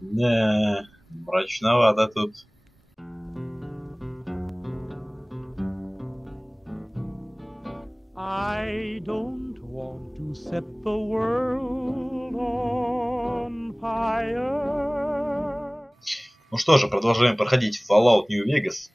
Да, мрачновато тут. I don't want to set the world on fire. Ну что же, продолжаем проходить Fallout New Vegas.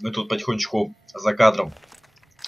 Мы тут потихонечку за кадром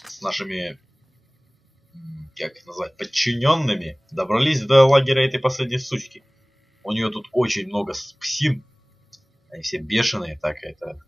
с нашими, как их назвать, подчиненными добрались до лагеря этой последней сучки. У нее тут очень много псин. Они все бешеные, так это...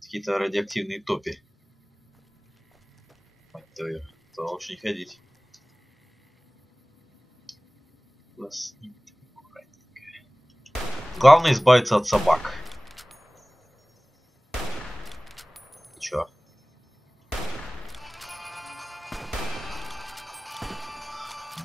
Какие-то радиоактивные топи. Мать твою, то лучше не ходить. Главное избавиться от собак. Чё?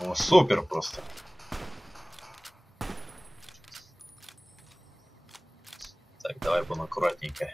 Ну, супер просто. Давай будем аккуратненько.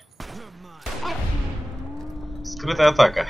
Скрытая атака.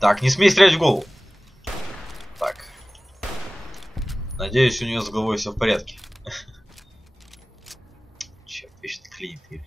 Так, не смей стрелять в голову. Так. Надеюсь, у нее с головой все в порядке. Черт, вечно клинит.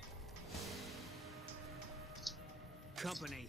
mine.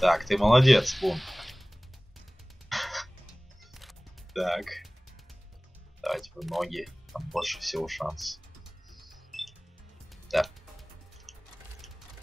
Так, ты молодец, Бун. Так. Ноги. Там больше всего шанс. Да.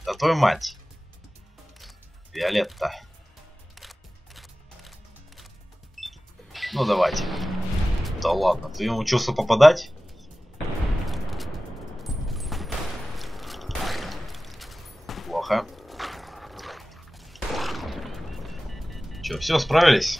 Да твою мать. Виолетта. Ну давайте. Да ладно, ты научился попадать? Плохо. Че, все, справились?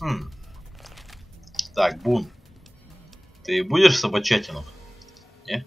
Хм. Так, Бун. Ты будешь собачатинов? Не?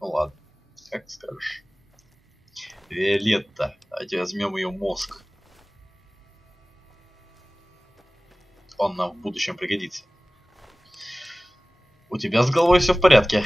Ну ладно. Как скажешь. Виолетта. Давайте возьмем ее мозг. Он нам в будущем пригодится. У тебя с головой все в порядке.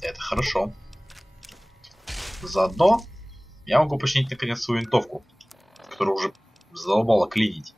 Это хорошо. Заодно я могу починить наконец свою винтовку, которую уже задолбало клинить.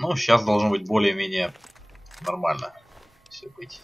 Ну, сейчас должно быть более-менее нормально все быть.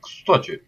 Кстати,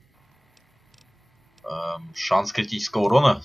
эм, шанс критического урона?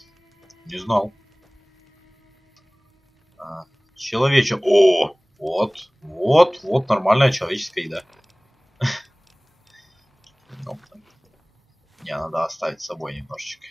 Не знал. А, человече... О! Вот, вот, вот нормальная человеческая еда. Ну, Не, надо оставить с собой немножечко.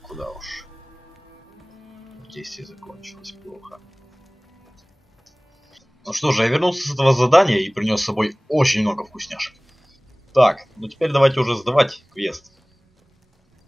Куда уж. Действие закончилось плохо. Ну что же, я вернулся с этого задания и принес с собой очень много вкусняшек. Так, ну теперь давайте уже сдавать квест.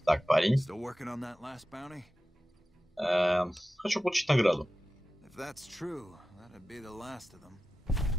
Так, парень, эм, хочу получить награду.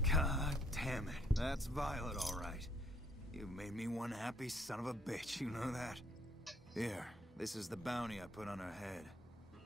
God damn it. That's Violet, all right. You made me one happy son of a bitch, you know that? Here, this is the bounty I put on her head.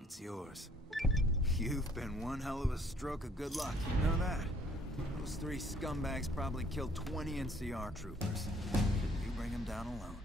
It's yours. You've been one hell of a stroke of good luck, you know that? Those three scumbags probably killed 20 NCR troopers. You bring them down alone.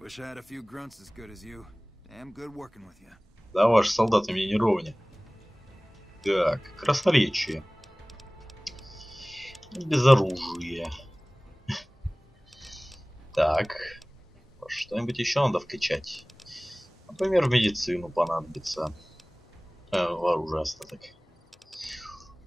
Wish I had a few grunts as good as you. Damn good working with you. Да, ваши солдаты мне не ровня. Так, красноречие. Безоружие. Так. Что-нибудь еще надо вкачать. Например, в медицину понадобится. Э, оружие остаток.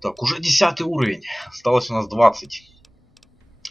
Так, уже десятый уровень. Осталось у нас 20.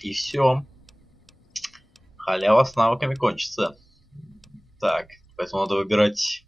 И все. Халява с навыками кончится. Так, поэтому надо выбирать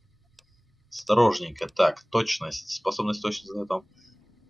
осторожненько. Так, точность, способность точности этом.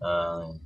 э,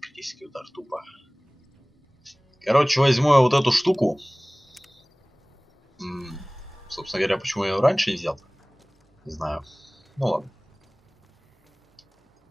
критический удар тупо. Короче, возьму я вот эту штуку. М, собственно говоря, почему я ее раньше не взял? Не знаю. Ну ладно.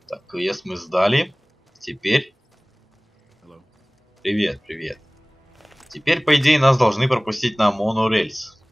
Так, квест мы сдали. Теперь... Привет, привет. Теперь, по идее, нас должны пропустить на монорельс.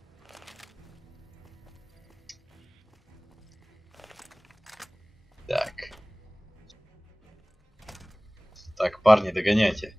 Так. Так, парни, догоняйте.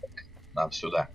Так, нам сюда.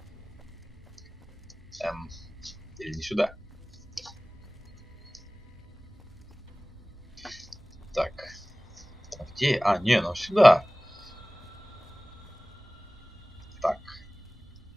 Эм, или не сюда. Так. А Где? А, не, ну сюда. Так.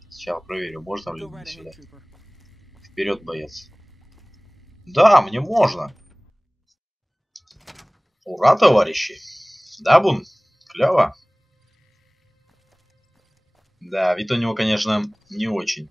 Сначала проверю, можно ли мне сюда. Вперед, боец. Да, мне можно. Ура, товарищи. Да, Бун? Клево. Да, вид у него, конечно, не очень.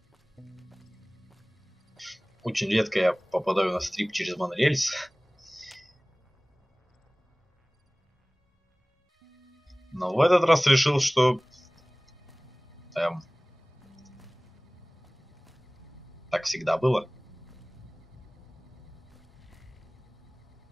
Очень редко я попадаю на стрип через монорельс. Но в этот раз решил, что... эм, так всегда было.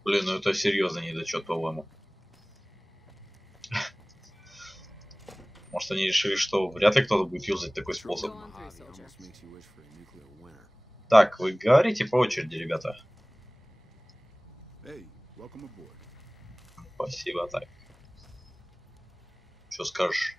Блин, ну это серьезно недочет, по-моему. Может они решили, что вряд ли кто-то будет юзать такой способ. Так, вы говорите по очереди, ребята. Спасибо, так. Что скажешь?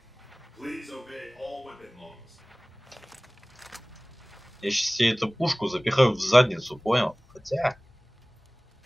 Я сейчас тебе эту пушку запихаю в задницу, понял? Хотя,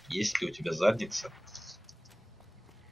есть ли у тебя задница?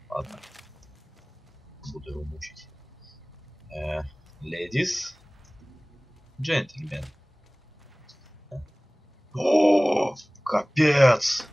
Ладно. Буду его мучить. Э, ladies. Gentlemen. О, капец!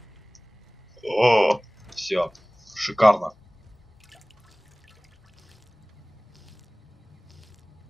О, все, шикарно.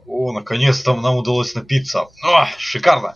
О, наконец-то нам удалось напиться. О, шикарно!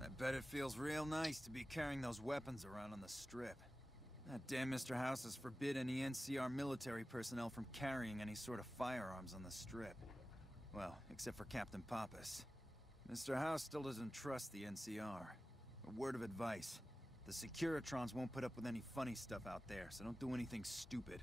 I bet it feels real nice to be carrying those weapons around on the strip. That damn Mr. House has forbid any NCR military personnel from carrying any sort of firearms on the strip. Well, except for Captain Pappas. Mr. House still doesn't trust the NCR. A word of advice. The Securitrons won't put up with any funny stuff out there, so don't do anything stupid.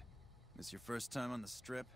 This your first time on the strip?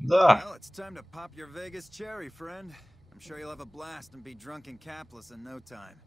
Да, Well, it's time to pop your Vegas cherry, friend. I'm sure you'll have a blast and be drunk and capless in no time.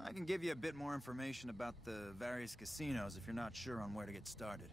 I can give you a bit more information about the various casinos if you're not sure on where to get started.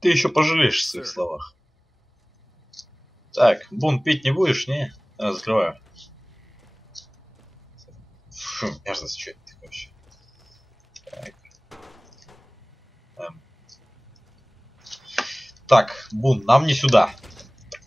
ты еще пожалеешь в своих Sir. словах. Так, бун, пить не будешь, не? А, закрываю. Фу, мерзость, что это такое вообще? Так, Бун, нам не сюда.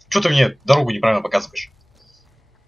Что ты мне дорогу неправильно показываешь?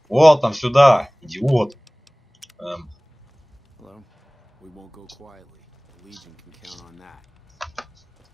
Вот, нам сюда, идиот. Эм,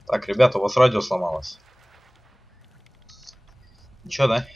так, ребята, у вас радио сломалось. Ничего, да?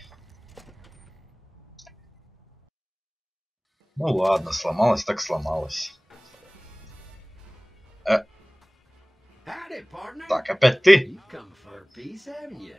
Ну ладно, сломалось так сломалось. Partner. Так, опять ты? You've come for a piece, haven't you?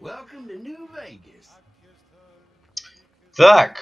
Welcome to New Vegas. Так.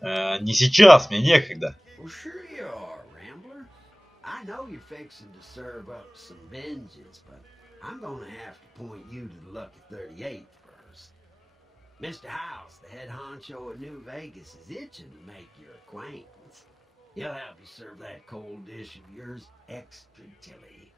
Э, не сейчас, мне некогда. Well, sure you are, Rambler. I know you're fixing to serve up some vengeance, but I'm gonna have to point you to the Lucky 38 first. Mr. House, the head honcho at New Vegas, is itching to make your acquaintance. He'll help you serve that cold dish of yours extra chilly.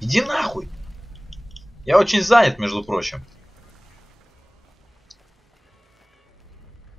Иди нахуй. Я очень занят, между прочим.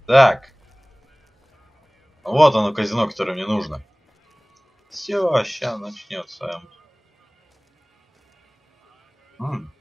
Так. Вот оно казино, которое мне нужно. Все, сейчас начнется. М.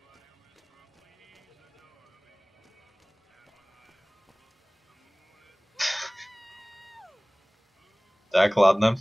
Так, ладно.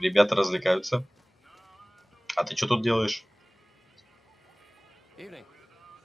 Ребята развлекаются. А ты что тут делаешь?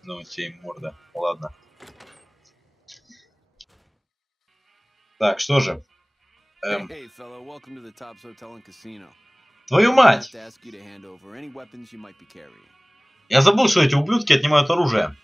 Ну, тебе морда. Ладно. Так, что же? Эм, Hey, fella, welcome to the Tops Hotel and Casino. твою мать! Я забыл, что эти ублюдки отнимают оружие.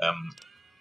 Эм,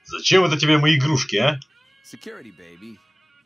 зачем это тебе мои игрушки, а? Security, baby.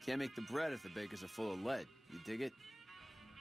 Can't make the bread if the bakers are full of lead. You dig it?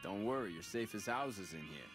Don't worry, you're safe as houses in here.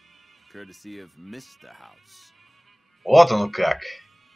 Courtesy of Mr. House. Вот оно как.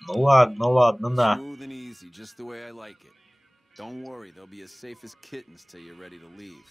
Ну ладно, ладно, на. Smooth and easy, just the way I like it. Don't worry, they'll be as safe as kittens till you're ready to leave.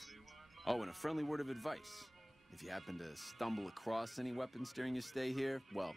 Oh, and a friendly word of advice. If you happen to stumble across any weapons during your stay here, well,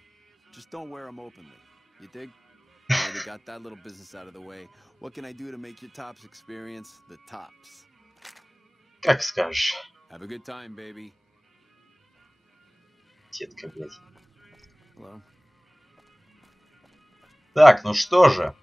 just don't wear them openly. You dig? They're we got that little business out of the way, what can I do to make your tops experience the tops? Как скажешь, Have a good time, baby. тетка, блядь. Hello. Так, ну что же.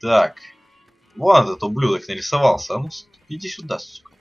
Так. Вон этот ублюдок нарисовался. А ну, иди сюда, сука.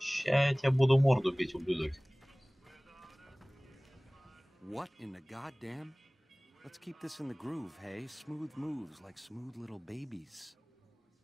Ща я тебя буду морду бить, ублюдок. What in the goddamn? Let's keep this in the groove, hey? Smooth moves like smooth little babies.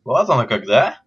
Вот оно когда.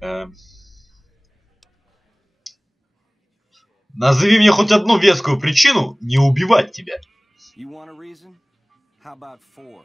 Эм. Назови мне хоть одну вескую причину не убивать тебя. You want a reason? How about four?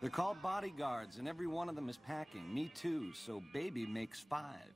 They're called bodyguards, and every one of them is packing. Me too, so baby makes five.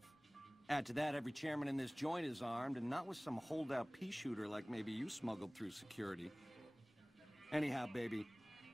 Add to that, every chairman in this joint is armed, and not with some holdout pea shooter like maybe you smuggled through security. Anyhow, baby,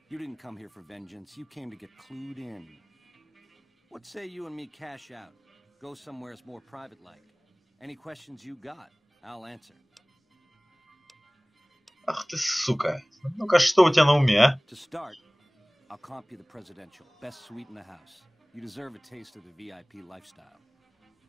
you didn't come here for vengeance. You came to get clued in. What say you and me cash out? Go somewheres more private like. Any questions you got, I'll answer. Ах ты сука. Ну-ка, что у тебя на уме, а? I'll comp you the presidential, best suite in the house. You deserve a taste of the VIP lifestyle.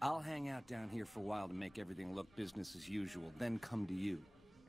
I'll hang out down here for a while to make everything look business as usual, then come to you.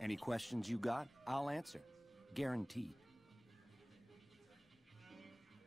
Any questions you got, I'll answer. Guaranteed.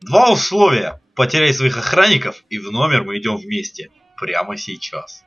Два условия. Потеряй своих охранников, и в номер мы идем вместе. Прямо сейчас.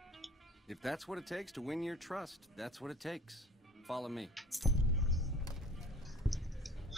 If that's what it takes to win your trust, that's what it takes. Follow me.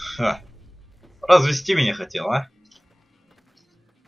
Ха. Развести меня хотел, а?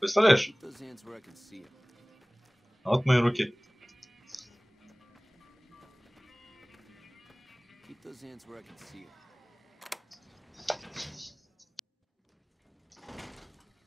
Представляешь? 'em. Вот мои руки.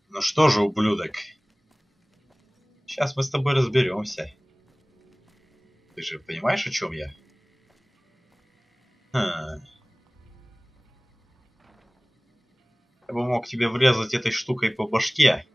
Ну что же, ублюдок. Сейчас мы с тобой разберемся. Ты же понимаешь, о чем я? Хм. Я бы мог тебе врезать этой штукой по башке.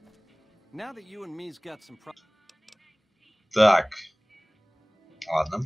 Так. Ладно.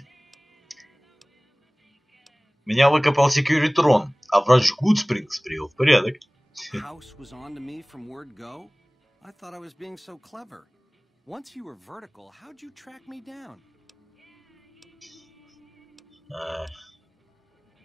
Меня выкопал Секьюритрон, а врач Гудспрингс привел в порядок. I thought I was being so clever. Once you were vertical, how'd you track me down? Э,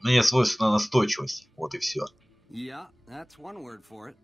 Мне свойственна настойчивость. Вот и все. Yeah, that's one word for it.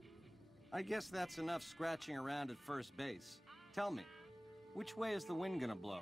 I guess that's enough scratching around at first base. Tell me, which way is the wind gonna blow?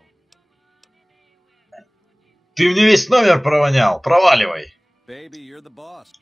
Ты мне весь номер провонял. Проваливай. Baby, you're the boss.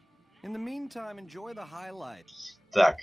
In the meantime, enjoy the highlights. Так.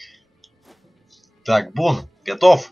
Так, Бун, готов?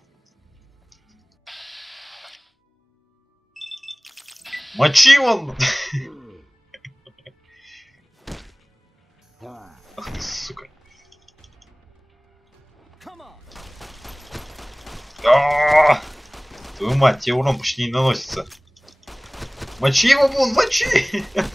Мочи вон! Ах ты, сука. Come on! А! Твою мать, тебе урон почти не наносится. Мочи его, Бун, мочи!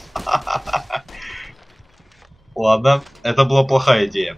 Ладно, это была плохая идея.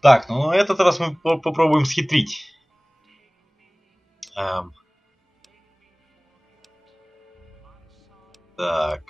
Так, ну на этот раз мы по- попробуем схитрить. Эм. Так.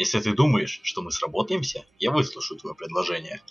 Если ты думаешь, что мы сработаемся, я выслушаю твое предложение.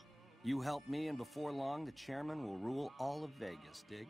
You help me, and before long, the chairman will rule all of Vegas, dig?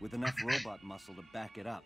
With enough robot muscle to back it up.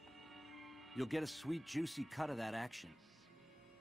You'll get a sweet, juicy cut of that action.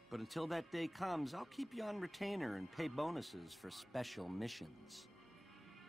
But until that day comes, I'll keep you on retainer and pay bonuses for special missions.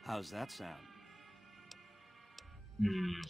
How's that sound? М.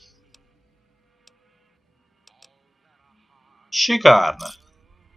Шикарно.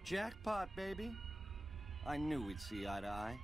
Jackpot, baby. I knew we'd see eye to eye.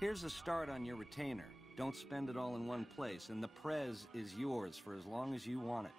Here's a start on your retainer. Don't spend it all in one place, and the Prez is yours for as long as you want it.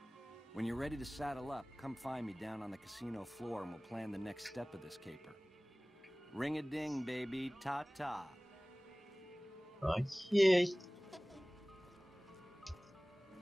When you're ready to saddle up, come find me down on the casino floor and we'll plan the next step of this caper. Ring a ding, baby. Ta ta. Окей.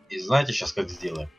И знаете сейчас как сделаем?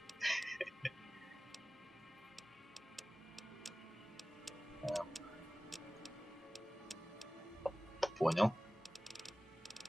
Понял.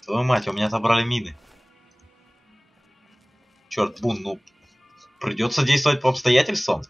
Твою мать, у меня отобрали мины. Черт, Бун, ну придется действовать по обстоятельствам.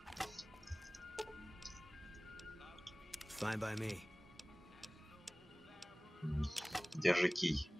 Держи кий.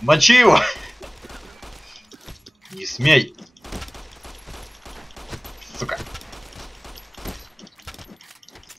Мочи его! Не смей! Сука!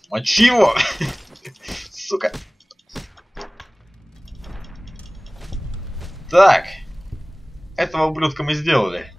Мочи его! Сука! Так. Этого ублюдка мы сделали.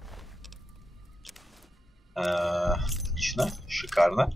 Э, Отлично. Шикарно.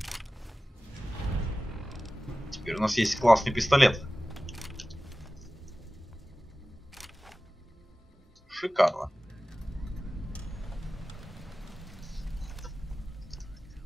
Теперь у нас есть классный пистолет. Шикарно.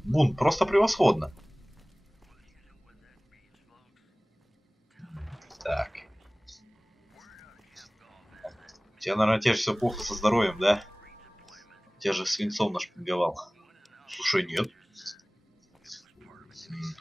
Бун, просто превосходно. Тебя, наверное, теперь все плохо со здоровьем, да? Тебя же свинцом нашпинговал. Слушай, нет.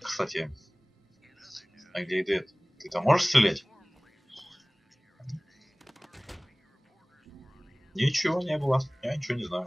Кстати, а где Эдет? Ты там можешь стрелять? Ничего не было. Я ничего не знаю.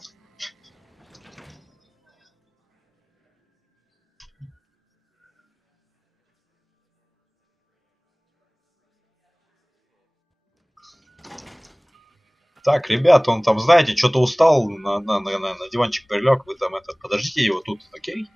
Так, ребят, он там, знаете, что-то устал, на, на, на, на- диванчик прилег, вы там это, подождите его тут, окей?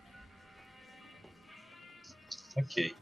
Окей.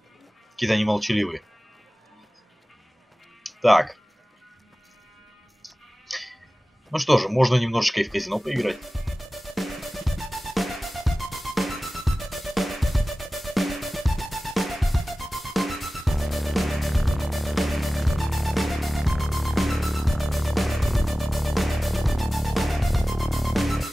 Какие-то они молчаливые. Так. Ну что же, можно немножечко и в казино поиграть.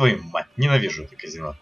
Твою мать, ненавижу это казино.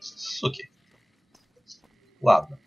Суки. Ладно.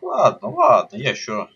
Ладно, ладно, я еще...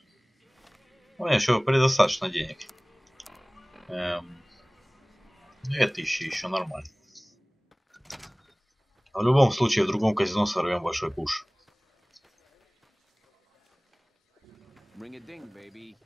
У меня еще предостаточно денег. Эм... Две тысячи еще нормально. В любом случае, в другом казино сорвем большой куш. Ring a ding, baby.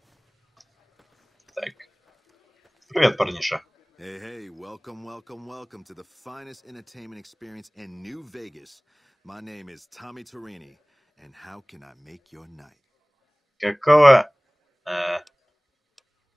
Так. Привет, парниша. Hey, hey, welcome, welcome, welcome to the finest entertainment experience in New Vegas. My name is Tommy Torini, and how can I make your night? Какого... Э...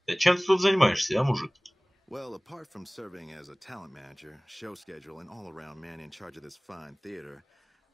Ты чем ты тут занимаешься, а, мужик? Well, apart from serving as a talent manager, show schedule, and all around man in charge of this fine theater,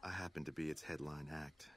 I happen to be its headline act.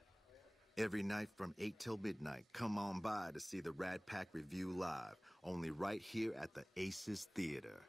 Every night from 8 till midnight, come on by to see the Rad Pack Review live, only right here at the Aces Theater.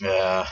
Э,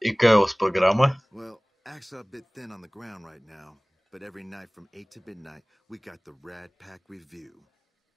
И какая у вас программа? Well, acts are a bit thin on the ground right now, but every night from 8 to midnight, we got the Rad Pack Review.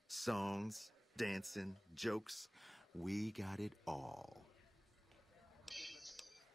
Songs, dancing, jokes, we got it all.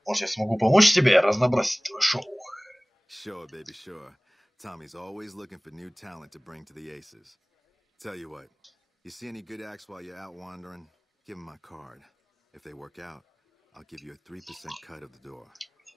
Может, я смогу помочь тебе разнообразить твое шоу? Sure, baby, sure. Tommy's always looking for new talent to bring to the Aces. Tell you what, you see any good acts while you're out wandering, give 'em my card. If they work out, I'll give you a 3% cut of the door.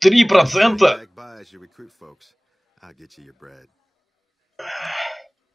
Три Stay процента? back by as you recruit folks. I'll get you your bread.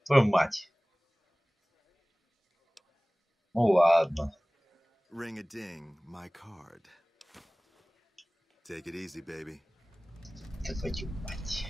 Твою мать. Ну ладно. Ring a ding, my card. Take it easy, baby. Твою мать.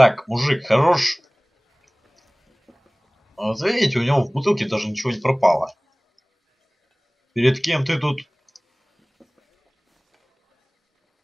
Так, мужик, хорош. А Вот видите, у него в бутылке даже ничего не пропало. Перед кем ты тут?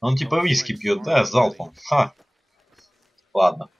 Он типа виски пьет, да, залпом. Ха. Ладно.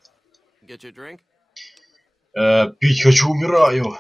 Э, пить хочу, умираю.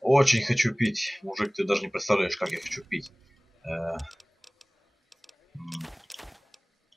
Очень хочу пить. Мужик, ты даже не представляешь, как я хочу пить. Э,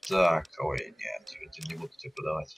так, ой, нет, я не буду тебе продавать.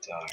Так.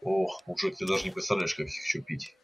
Ох, мужик, ты даже не представляешь, как я хочу пить.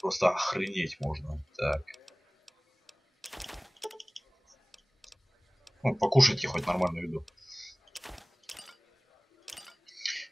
Просто охренеть можно. Так. Ну, покушайте хоть нормальную еду.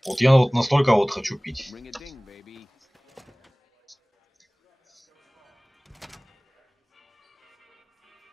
Вот я вот настолько вот хочу пить.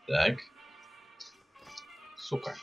Так. Сука.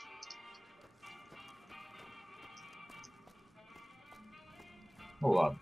Ну ладно.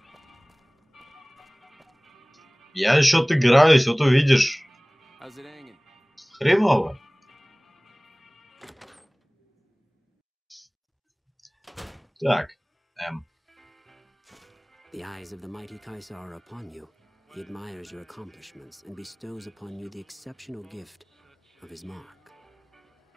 Я еще отыграюсь, вот увидишь. Хреново. Так. Эм. The eyes of the mighty Kaisar are upon you. He admires your accomplishments and bestows upon you the exceptional gift of his mark.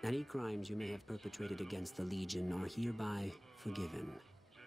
Any crimes you may have perpetrated against the Legion are hereby forgiven.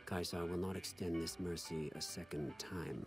Kaisar will not extend this mercy a second time.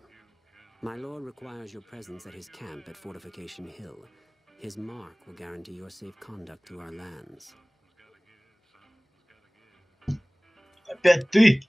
My lord requires your presence at his camp at Fortification Hill. His mark will guarantee your safe conduct through our lands. Опять ты?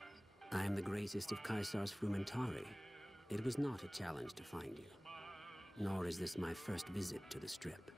I am the greatest of Kaisar's Frumentari. It was not a challenge to find you. Nor is this my first visit to the Strip.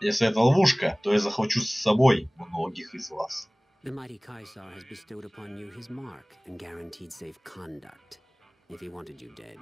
Если это ловушка, то я захвачу с собой многих из вас. The mighty Kaisar has bestowed upon you his mark and guaranteed safe conduct. If he wanted you dead,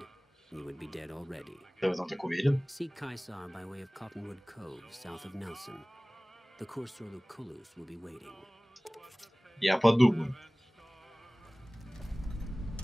you would be dead already. Ты в этом так уверен? Seek Kaisar by way of Cottonwood Cove, south of Nelson. The Kursor Lucullus will be waiting. Я подумаю.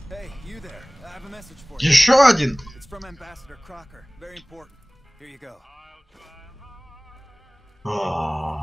Hey, you there. I have a message for you. Еще один! It's from Ambassador Crocker. Very important. Here you go. А,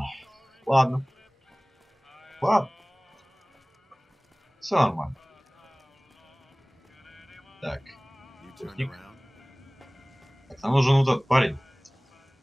Ладно. Ладно. Все нормально. Так. Around? Так, нам нужен вот этот парень.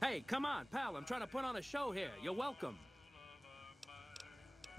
Hey, come on, pal. I'm trying to put on a show here. You're welcome.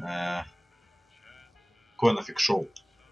Э, Какое нафиг шоу?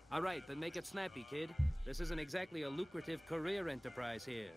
All right, then make it snappy, kid. This isn't exactly a lucrative career enterprise here.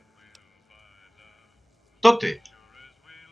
Кто ты?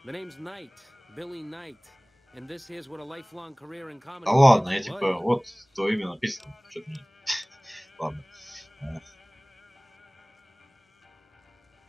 The name's Knight, Billy Knight. And this here's what a lifelong career in comedy. Да ладно, я типа, вот твое имя написано. Что-то не... Ладно. Э.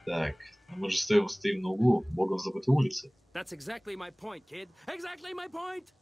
Так, ну мы же стоим, стоим на углу, богом забытой улицы. That's exactly my point, kid. Exactly my point!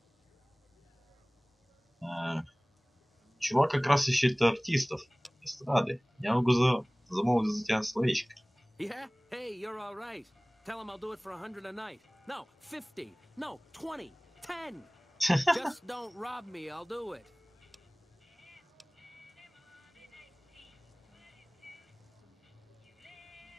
Э, Чувак как раз ищет артистов, эстрады. Я могу за... замолвить за тебя словечко. Yeah? Hey, you're all right. Tell him I'll do it for a hundred a night. No, fifty. No, twenty. Ten. Just don't rob me. I'll do it.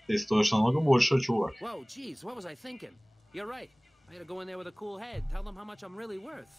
Ты стоишь намного больше, чувак. Whoa, geez, what was I thinking? You're right. I gotta go in there with a cool head. Tell them how much I'm really worth.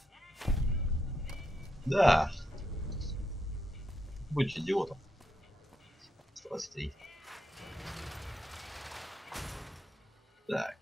Да. Будь идиотом. Осталось три. Так.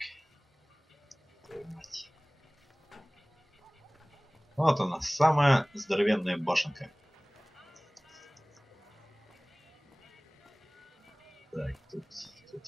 Вот она, самая здоровенная башенка. Так, тут, тут,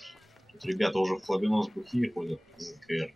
тут ребята уже в флабинос бухие ходят из КР.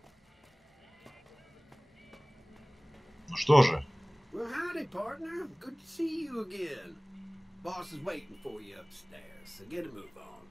Ну что же, Well, howdy, partner. Good to see you again. Boss is waiting for you upstairs, so get a move on.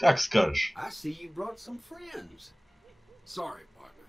Как скажешь. I see you brought some friends. Sorry, partner,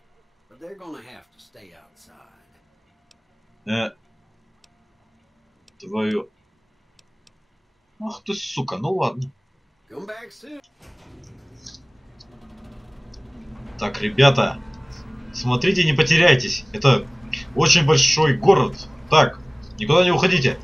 but they're gonna have to stay outside. Э, твою... Ах ты сука, ну ладно. Come back soon. Так, ребята, смотрите, не потеряйтесь. Это очень большой город. Так, никуда не уходите.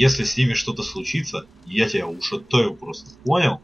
Если с ними что-то случится, я тебя ушатаю просто. Понял?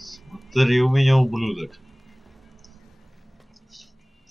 Смотри у меня, ублюдок.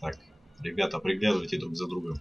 Так, ребята, приглядывайте друг за другом.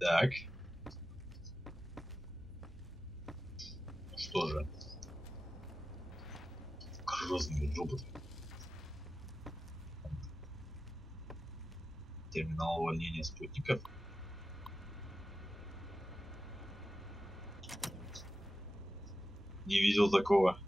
Так. Что же? Грозный робот. Терминал увольнения спутников. Не видел такого.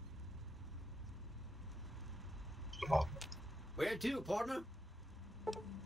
Where to, partner?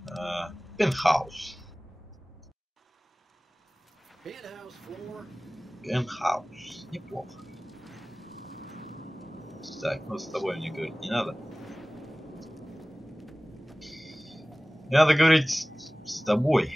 Э, Пентхаус. Penthouse floor. Пентхаус. Неплохо. Так, ну с тобой мне говорить не надо. Не надо говорить с- с тобой.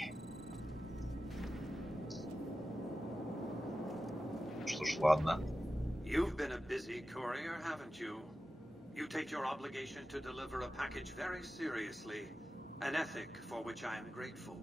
Что ж, ладно. You've been a busy courier, haven't you? You take your obligation to deliver a package very seriously, an ethic for which I am grateful.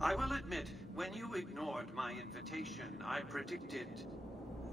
I will admit, when you ignored my invitation, I predicted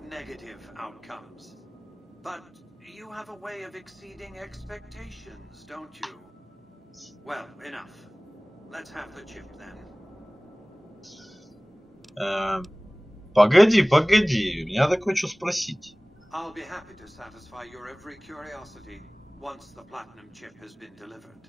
negative outcomes. But you have a way of exceeding expectations, don't you? Well, enough. Let's have the chip then. Э, погоди, погоди, мне надо кое-что спросить. I'll be happy to satisfy your every curiosity once the platinum chip has been delivered.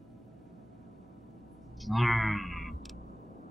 М,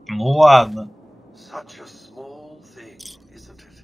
Ну ладно. Such a small thing, isn't it?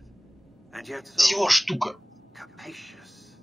And yet so Всего штука. capacious,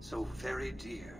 so very dear.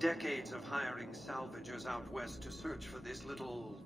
Decades of hiring salvagers out west to search for this little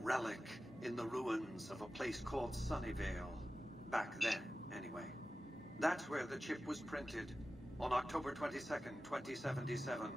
relic in the ruins of a place called Sunnyvale. Back then, anyway. That's where the chip was printed, on October 22nd, 2077.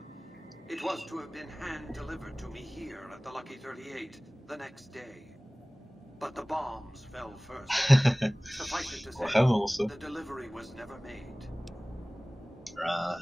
It was to have been hand-delivered to me here at the Lucky 38 the next day. But the bombs fell first. Suffice it to say, Лоханулся. the delivery was never made. А,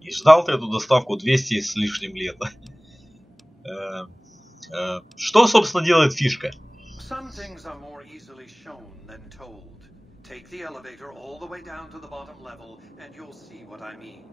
И ждал ты эту доставку 200 с лишним лет. Э, э, Что, собственно, делает фишка? Some things are more easily shown than told. Take the elevator all the way down to the bottom level, and you'll see what I mean.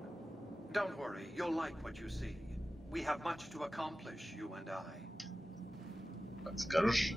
Don't worry, you'll like what you see. We have much to accomplish, you and I. Как скажешь.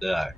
Так.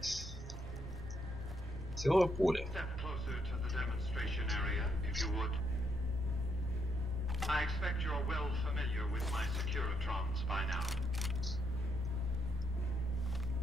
Силовое поле. Step closer to the demonstration area, if you would. I expect you're well familiar with my Securitrons by now.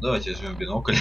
Давайте возьмем бинокль.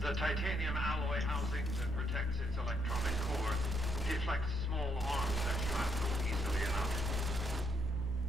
The titanium alloy housings that protects its electronic core deflects small arms that shrapnel easily enough.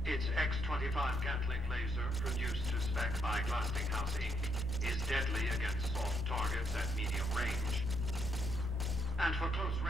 Its X-25 Gatling laser, produced to spec by Glastinghouse Inc., is deadly against soft targets at medium range.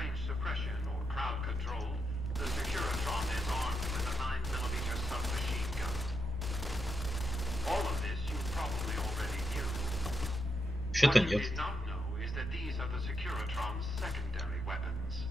range suppression or crowd control, the Securatron is armed with a 9mm submachine gun. All of this you probably already knew. Shit what you did not know is that these are the Securatron's secondary weapons.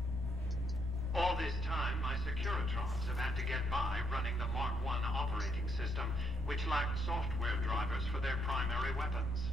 All this time, my Securitrons have had to get by running the Mark 1 operating system, which lacked software drivers for their primary weapons.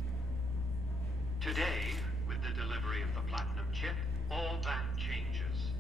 Today, with the delivery of the Platinum chip, all that changes.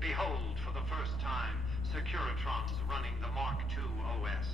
Behold, for the first time, Securitrons running the Mark II OS.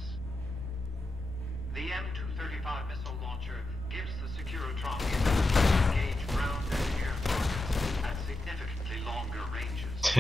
The M235 missile launcher gives the Securitron the ability to engage ground and air targets at significantly longer ranges.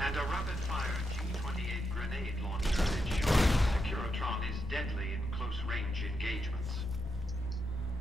and a rapid-fire G-28 grenade launcher ensures the Securitron is deadly in close-range engagements.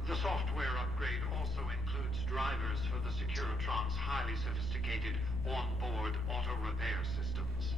The software upgrade also includes drivers for the Securitron's highly sophisticated on-board auto-repair systems.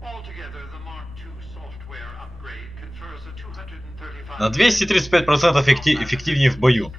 Altogether, the Mark II software upgrade confers a 235 На 235% эффекти- эффективнее в бою.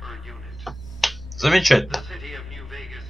Замечательно.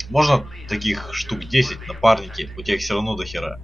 Можно таких штук 10 напарники, у тебя их все равно до хера.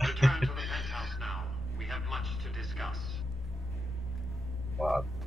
Ладно.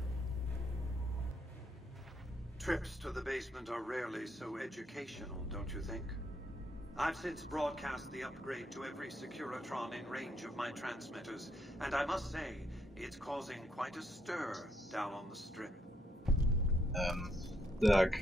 Trips to the basement are rarely so educational, don't you think? I've since broadcast the upgrade to every Securitron in range of my transmitters, and I must say, it's causing quite a stir down on the strip. Эм, так.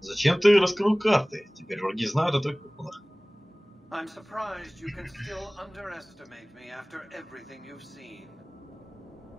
Зачем ты раскрыл карты? Теперь враги знают о твоих планах. I'm surprised you can still underestimate me after everything you've seen.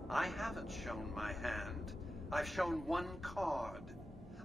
I haven't shown my hand. I've shown one card.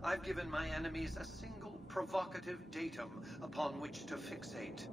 I've given my enemies a single provocative datum upon which to fixate.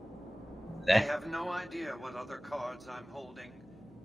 They have no idea what other cards I'm holding.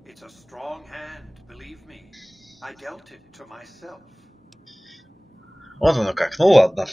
It's a strong hand, believe me. I dealt it to myself. Вот оно как. Ну ладно.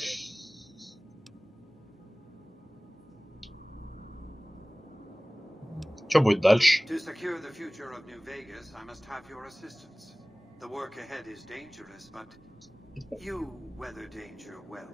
Weather danger well.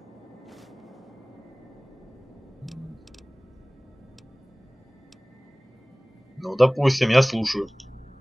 Ну, допустим, я слушаю.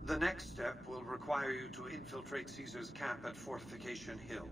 The next step will require you to infiltrate Caesar's camp at Fortification Hill.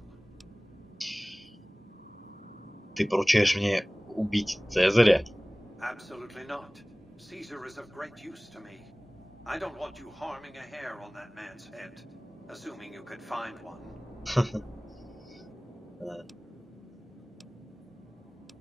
Ты поручаешь мне убить Цезаря? Absolutely not. Caesar is of great use to me. I don't want you harming a hair on that man's head, assuming you could find one.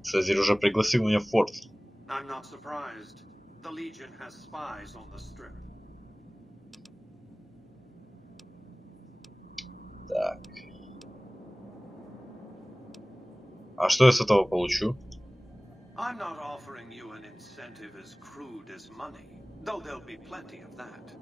Цезарь уже пригласил меня в форт. I'm not surprised. The Legion has spies on the strip. Так. А что я с этого получу? I'm not offering you an incentive as crude as money, though there'll be plenty of that.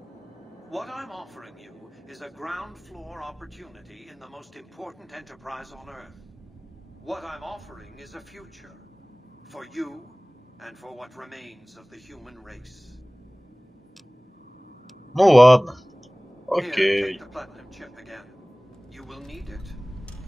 What I'm offering you is a ground floor opportunity in the most important enterprise on Earth. What I'm offering is a future. For you, and for what remains of the human race. Ну ладно. Here, Окей. take the platinum chip again. You will need it.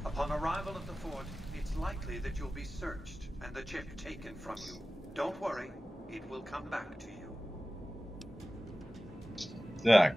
Upon arrival at the fort, it's likely that you'll be searched and the chip taken from you. Don't worry, it will come back to you. Так.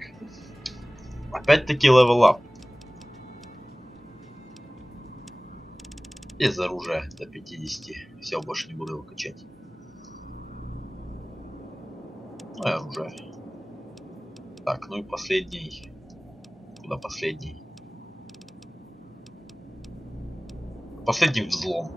Опять-таки level up. Без оружия до 50. Все, больше не буду его качать. Ну и оружие. Так, ну и последний. Куда последний? Последний взлом.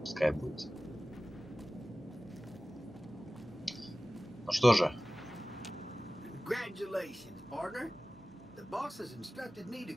Пускай будет. Ну что же,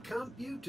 comp you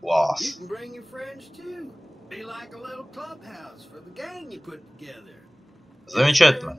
класс. can bring your friends too. Be like a little clubhouse for the gang you put together. Замечательно.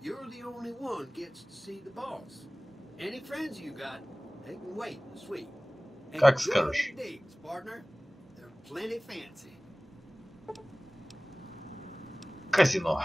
you're the only one gets to see the boss. Any friends you got, they can wait. And Как скажешь. Казино.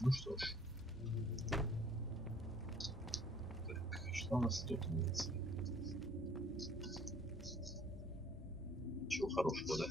Ну что ж. Так, что у нас тут имеется? Ничего хорошего, да?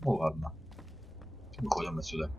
Ну ладно. Выходим отсюда.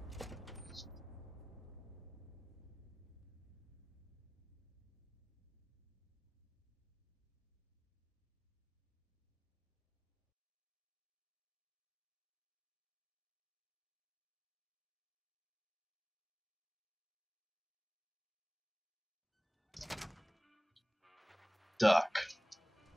Так.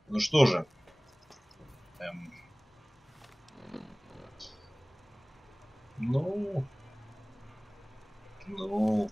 Ну что же. Эм. Ну. Ну.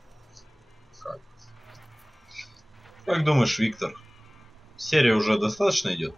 Как? Как думаешь, Виктор? Серия уже достаточно идет?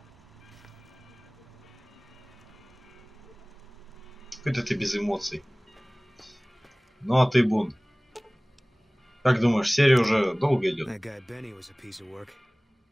Какой-то ты без эмоций. Ну а ты, Бун? Как думаешь, серия уже долго идет?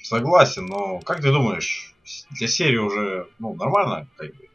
Согласен, но как ты думаешь, для серии уже ну, нормально как бы,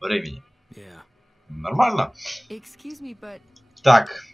времени? Yeah. Нормально? Me, but Так,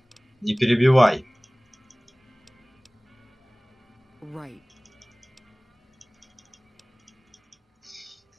не перебивай. right.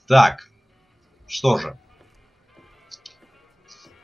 Так, что же.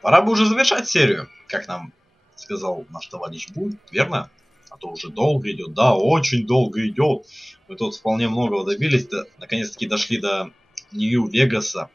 Пора бы уже завершать серию, как нам сказал наш товарищ Бун, верно? А то уже долго идет, да, очень долго идет. Мы тут вполне многого добились, да, наконец-таки дошли до Нью-Вегаса,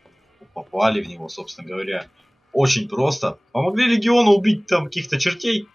попали в него, собственно говоря. Очень просто. Помогли Легиону убить там каких-то чертей.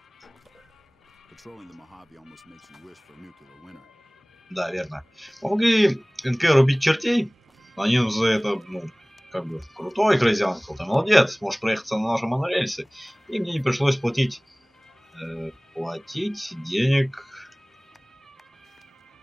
Да, верно. Помогли НКР убить чертей. Они за это, ну, как бы, крутой ты молодец, можешь проехаться на наши монорельсы. И мне не пришлось платить, э, платить денег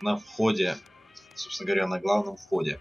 на входе, собственно говоря, на главном входе.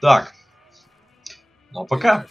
Так. Ну а пока.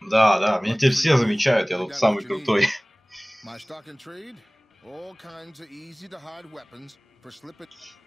Да, да, меня теперь все замечают, я тут самый крутой.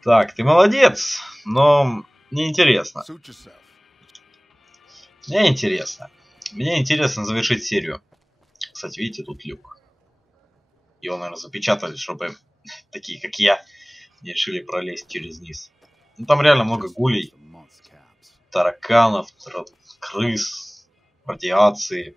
Так, ты молодец, но мне интересно. Мне интересно. Мне интересно завершить серию. Кстати, видите, тут люк. Его, наверное, запечатали, чтобы такие, как я, не решили пролезть через низ. Ну, там реально много гулей, тараканов, крыс, радиации.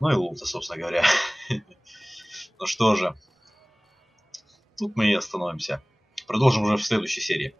Ну и лута, собственно говоря. Ну что же. Тут мы и остановимся. Продолжим уже в следующей серии.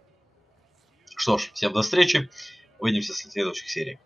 Что ж, всем до встречи. Увидимся в следующих сериях.